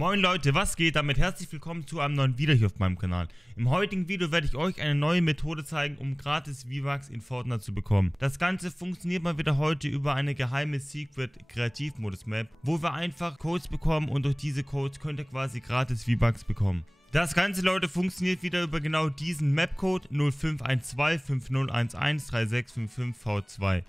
Moin Leute, was geht? Damit herzlich willkommen zu einem neuen Video hier auf meinem Kanal. Im heutigen Video werde ich euch eine neue Methode zeigen, um gratis V-Bucks in Fortnite zu bekommen. Das Ganze funktioniert mal wieder heute über eine geheime Secret Kreativmodus Map, wo wir einfach Codes bekommen und durch diese Codes könnt ihr quasi gratis V-Bucks bekommen. Das Ganze, Leute, funktioniert wieder über genau diesen Mapcode 051250113655V2.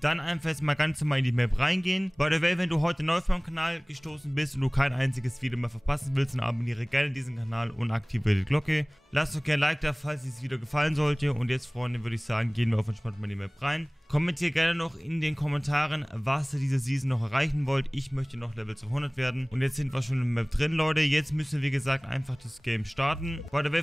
Dann einfach jetzt mal ganz normal in die Map reingehen. By the way, wenn du heute neu auf meinem Kanal gestoßen bist und du kein einziges Video mehr verpassen willst, dann abonniere gerne diesen Kanal und aktiviere die Glocke. Lasst doch gerne ein Like da, falls dieses Video gefallen sollte. Und jetzt, Freunde, würde ich sagen, gehen wir auf entspannt mal in die Map rein. Kommentiert gerne noch in den Kommentaren, was ihr diese Season noch erreichen wollt. Ich möchte noch Level 200 werden. Und jetzt sind wir schon im Map drin, Leute. Jetzt müssen wir, wie gesagt, einfach das Game starten. By the way,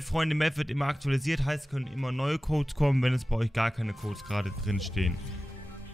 Freunde, Map wird immer aktualisiert. Heißt, können immer neue Codes kommen, wenn es bei euch gar keine Codes gerade drin stehen.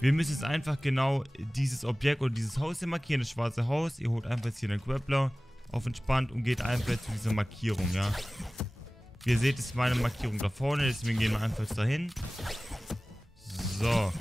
Wir müssen jetzt einfach genau dieses Objekt oder dieses Haus hier markieren, das schwarze Haus. Ihr holt einfach jetzt hier einen Grappler auf entspannt und geht einfach zu dieser Markierung, ja. Wie ihr seht, ist meine Markierung da vorne, deswegen gehen wir einfach dahin. So.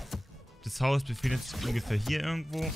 Das Haus befindet sich ungefähr hier irgendwo.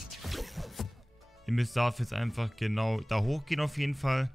Ihr müsst dafür jetzt einfach genau da hochgehen auf jeden Fall.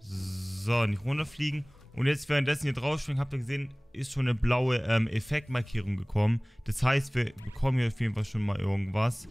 So, nicht runterfliegen. Und jetzt währenddessen hier draufspringen, habt ihr gesehen, ist schon eine blaue ähm, Effektmarkierung gekommen. Das heißt, wir bekommen hier auf jeden Fall schon mal irgendwas.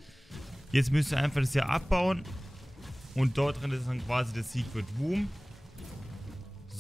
Jetzt müsst ihr einfach das hier abbauen. Und dort drin ist dann quasi das Secret Room.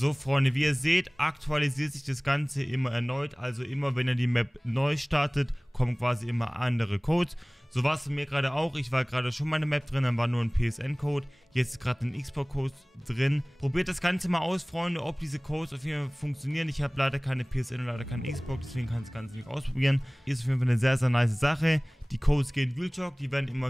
So, Freunde, wie ihr seht, aktualisiert sich das Ganze immer erneut. Also immer, wenn ihr die Map neu startet, kommen quasi immer andere Codes. So war es mir gerade auch. Ich war gerade schon mal in der Map drin, dann war nur ein PSN-Code. Jetzt ist gerade ein Xbox-Code drin. Probiert das Ganze mal aus, Freunde, ob diese Codes auf jeden Fall funktionieren. Ich habe leider keine PSN und leider keine Xbox, deswegen kann ich das Ganze nicht ausprobieren. Ist auf jeden Fall eine sehr, sehr nice Sache. Die Codes gehen Talk, die werden immer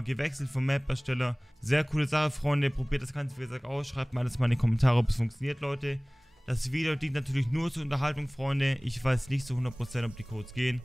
gewechselt vom Map-Ersteller. Sehr coole Sache, Freunde. Probiert das Ganze, wie gesagt, aus. Schreibt mal alles mal in die Kommentare, ob es funktioniert, Leute. Das Video dient natürlich nur zur Unterhaltung, Freunde. Ich weiß nicht zu 100%, ob die Codes gehen.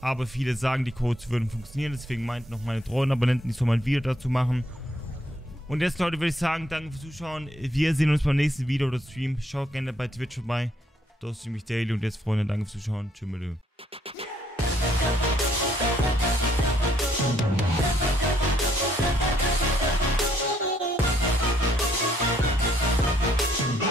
Aber viele sagen, die Codes würden funktionieren. Deswegen meinten noch meine treuen Abonnenten, ich soll mal ein Video dazu machen. Und jetzt, Leute, würde ich sagen, danke fürs Zuschauen. Wir sehen uns beim nächsten Video oder Stream. Schaut gerne bei Twitch vorbei. Das ist nämlich Daily. Und jetzt, Freunde, danke fürs Zuschauen. Tschüss.